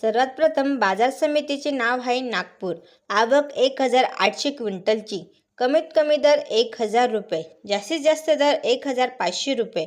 सर्वात प्रथम बाजार समितीचे नाव आहे नागपूर. आवक एक हजार आठशे क्विंटलची. कमीत कमी दर एक हजार रुपये. जास्तीत जास्त दर एक हजार पाचशे रुपये.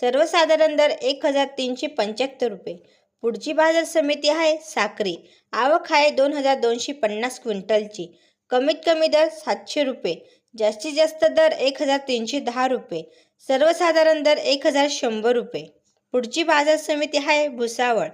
सर्वसाधारण दर एक हजार तीनशे पंच्याहत्तर रुपये. पुढची बाजार समिती आहे साक्री. आवक आहे दोन हजार दोनशे पन्नास क्विंटलची. कमीत कमी दर सातशे रुपये. जास्तीत जास्त दर एक हजार तीनशे दहा रुपये. सर्वसाधारण दर एक हजार शंभर रुपये. पुढची बाजार समिती आहे भुसावळ.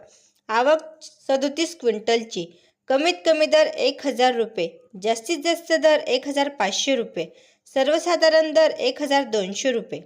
आवक सदोतीस क्विंटलची. कमीत कमी दर एक हजार रुपये. जास्तीत जास्त दर एक हजार पाचशे रुपये. सर्वसाधारण दर एक हजार दोनशे रुपये.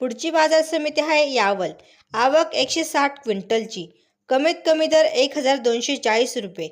पुढची बाजार समिती आहे यावल. आवक एकशे साठ क्विंटलची. कमीत कमी दर एक हजार दोनशे चाळीस रुपये.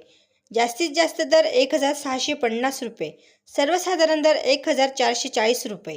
जास्तीत जास्त दर एक हजार सहाशे पन्नास रुपये. सर्वसाधारण दर एक हजार चारशे चाळीस रुपये.